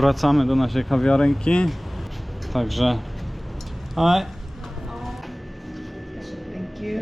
wracamy do naszej kawiarenki. Także. Aj. Thank you.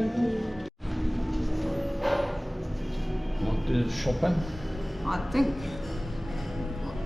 Want the shoppen? I think.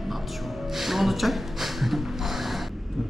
Not sure. You want to check?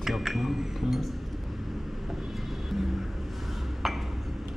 Etiopia.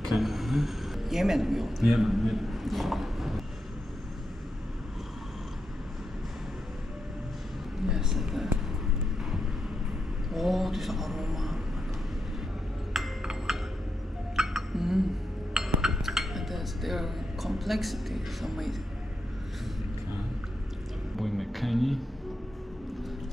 Okay. Okay. Yemen. Yemen, Yemen. Their complexity is amazing. Spróbujmy Kenii.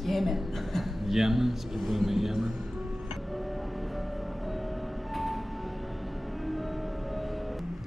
Yemen. Jemen, spróbujmy Jemen.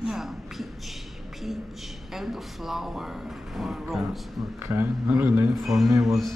yeah, peach, peach, elderflower, or rose. Okay, really, for me was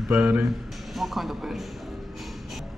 berry, What kind of berry?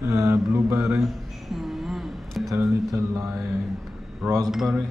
uh, blueberry, a little like raspberry.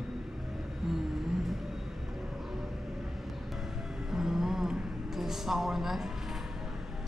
This sour that.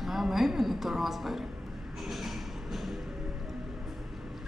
Uh, maybe a little raspberry.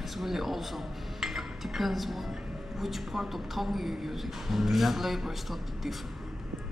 It's really also depends what which part of tongue you're using. Yeah. Flavor is totally different.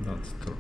That's true.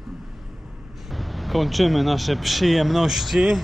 Kończymy nasze przyjemności.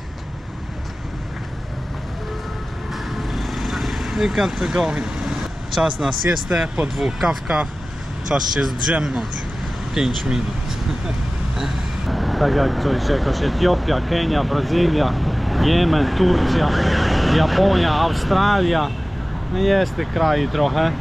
Got to go. Czas na siestę po dwóch kawkach. Czas się zdrzemnąć. 5 minut. tak jak coś, jakoś Etiopia, Kenia, Brazylia, Jemen, Turcja, Japonia, Australia. No jest tych krajów trochę.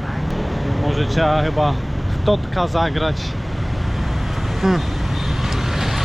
Może trzeba chyba w Totka zagrać.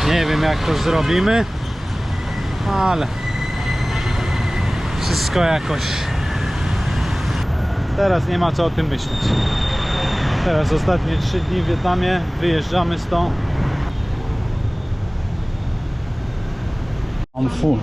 Nie wiem jak to zrobimy, ale wszystko jakoś. Teraz nie ma co o tym myśleć. Teraz ostatnie 3 dni w Wietnamie, wyjeżdżamy stąd. On full.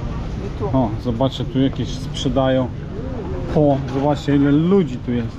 O, zobaczcie, tu jakieś sprzedają. O, zobaczcie ile ludzi tu jest.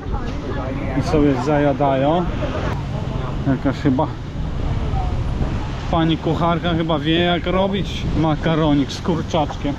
I sobie zajadają. Jakaś chyba Pani kucharka chyba wie jak robić makaronik z kurczaczkiem.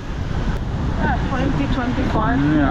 Yeah, 2025. Nie.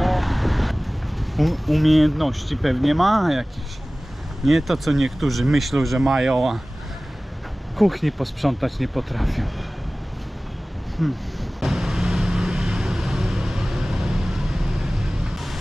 U- umiejętności pewnie ma jakieś. Nie to co niektórzy myślą, że mają, a kuchni posprzątać nie potrafią. Hmm.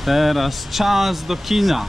Teraz czas do kina.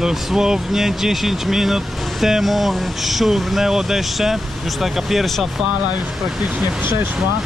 Dosłownie 10 minut temu szurnęło deszczem. Już taka pierwsza fala już praktycznie przeszła.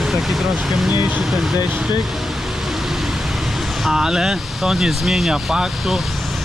Jest taki troszkę mniejszy ten deszczyk. Ale to nie zmienia faktu,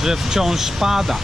że wciąż pada.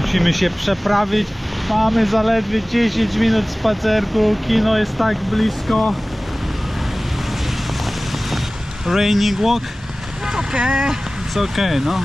Musimy się przeprawić. Mamy zaledwie 10 minut spacerku. Kino jest tak blisko. Raining walk? Okay. It's okay, no.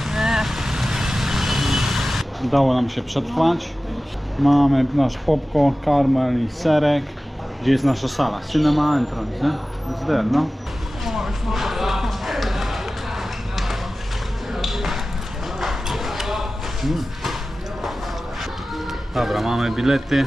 Udało nam się przetrwać. Mamy nasz popcorn, karmel i serek. Gdzie jest nasza sala? Cinema entrance, nie? It's there, no. Mm. Dobra, mamy bilety.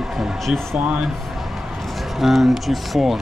Okay, G5 and G4.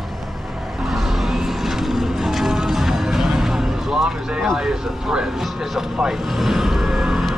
As long as AI is a threat, it's a fight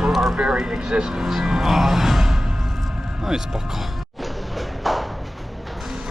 for our very existence. No i spoko.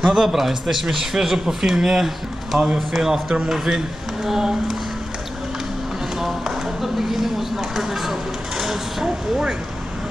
No dobra, jesteśmy świeżo po filmie. How you feel after movie? No, no, at the beginning was not really so good. It was so boring.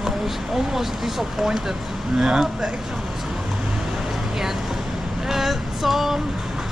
I was almost disappointed. Yeah. The action was good. Yeah. And so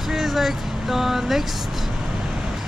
feels like the next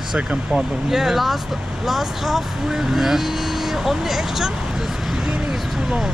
Second part of movie. yeah last last half will Yeah. be only action. The beginning is too long.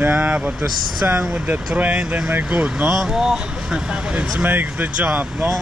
Yeah, but the scene with the train they make good, no? Wow. It makes the job, no?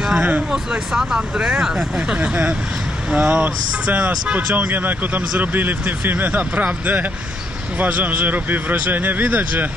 Yeah, almost like San Andreas. No, scena z pociągiem, jaką tam zrobili w tym filmie, naprawdę uważam, że robi wrażenie. Widać, że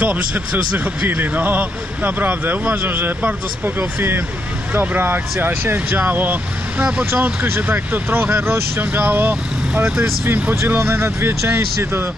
dobrze to zrobili, no naprawdę. Uważam, że bardzo spoko film, dobra akcja, się działo. Na początku się tak to trochę rozciągało, ale to jest film podzielony na dwie części. To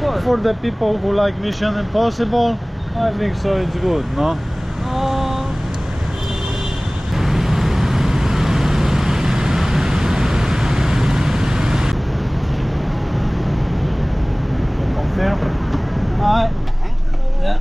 course. for the people who like Mission Impossible I think so, it's good, no? No. Aj. Nie.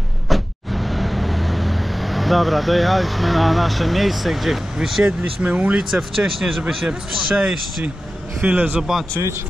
Dobra, dojechaliśmy na nasze miejsce, gdzie wysiedliśmy ulicę wcześniej, żeby się przejść i chwilę zobaczyć.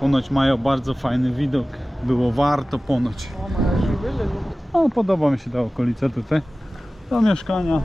Ponoć mają bardzo fajny widok. Było warto ponoć. No, podoba mi się ta okolica tutaj. Do mieszkania.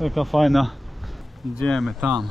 Taka fajna. Idziemy tam.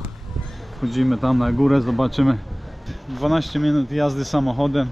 Wchodzimy tam na górę, zobaczymy. 12 minut jazdy samochodem.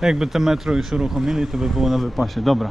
Jakby te metro już uruchomili, to by było na wypasie. Dobra.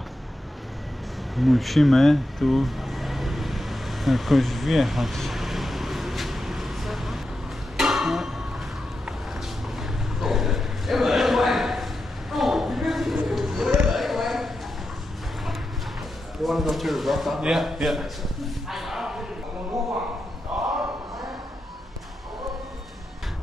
Musimy tu jakoś wjechać.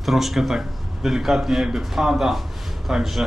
Troszkę tak delikatnie jakby pada, także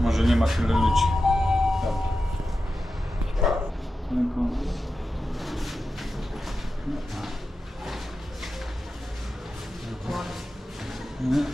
może nie ma tyle ludzi. Dobra. Tylko- Nie.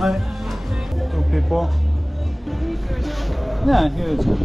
Hi. Two people. Nie, jedzie.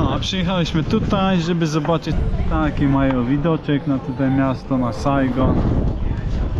No, a przyjechaliśmy tutaj, żeby zobaczyć taki mają widoczek na tutaj miasto, na Saigon.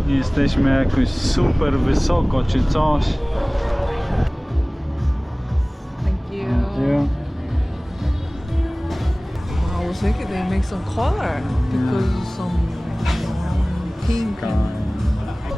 Nie jesteśmy jakoś super wysoko czy coś. Thank you. Gdzie? I was thinking they make some color because some pink.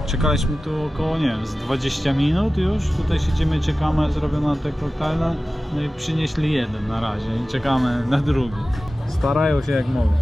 Czekaliśmy tu około, nie wiem, z 20 minut już. Tutaj siedzimy, czekamy, zrobiono te koktajle. No i przynieśli jeden na razie i czekamy na drugi. Starają się jak mogą.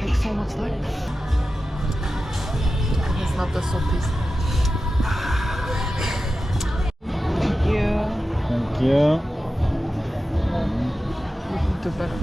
Takes so much time. It's not the so tasty. Thank you. Thank you. You can do better.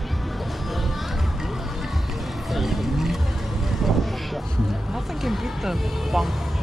Nothing can beat the Bangkok.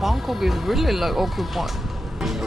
Bangkok is really like occupied.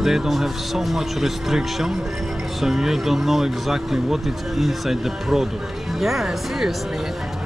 They don't have so much restriction, so you don't know exactly what is inside the product. Yeah, seriously.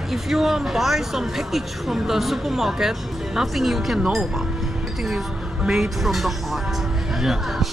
If you want to buy some package from the supermarket, nothing you can know about. Everything is made from the heart. Yeah.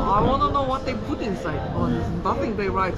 I want to know what they put inside, nothing they write.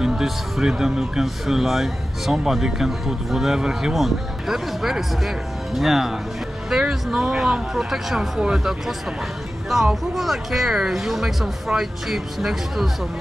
In this freedom, you can feel like somebody can put whatever he wants. That is very scary. Yeah. There is no um, protection for the customer. Now, who gonna care? You make some fried chips next to some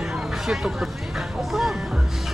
shit of the. Problem.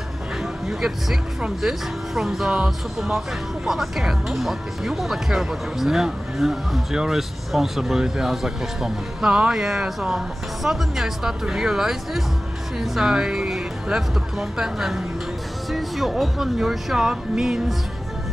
Get sick from this from the supermarket. Who gonna care? Nobody. You gonna care about yourself. Yeah, yeah. It's your responsibility as a customer. Ah, yes. Um, suddenly I start to realize this since I left the Phnom Penh and since you open your shop means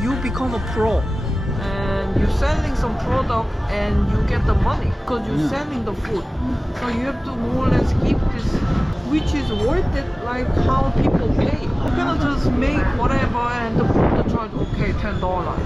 you become a pro and you're selling some product and you get the money because you're Yeah. selling the food. So you have to more or less keep this, which is worth it, like how people pay. You cannot just make whatever and the food charge okay ten dollars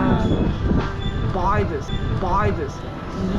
and buy this, buy this.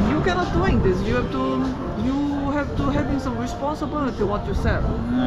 You cannot doing this. You have to you have to having some responsibility what you sell.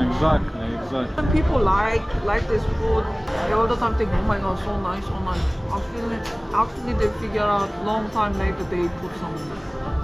Exactly, exactly. When people like like this food, they all the time think, oh my god, so nice, so nice. Actually, actually they figure out long time later they put some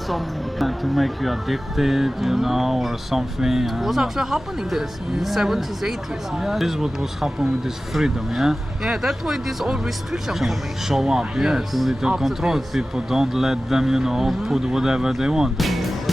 some. And to make you addicted, you know, or something. I What's actually happening this in seventies, eighties? Yeah, this is what was happening with this freedom, yeah? Yeah, that's why this all restriction So coming. show up, yeah, Yes, to little up to control this. people. Don't let them, you know, mm-hmm. put whatever they want.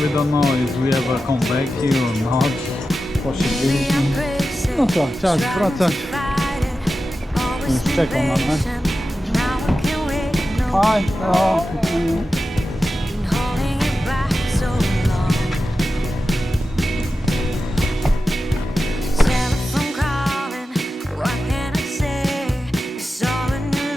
We don't know if we ever come back here or not. Possibility. No to, czas wracać. Już czekam na nas. Hi, hello.